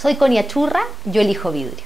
Soy Conia Churra, yo elijo vidrio.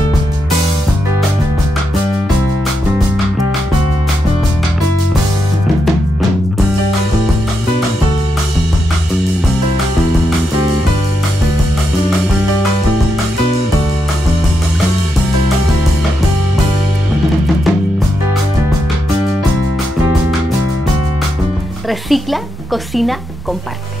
Recicla, cocina, comparte.